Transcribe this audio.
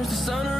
towards the sunrise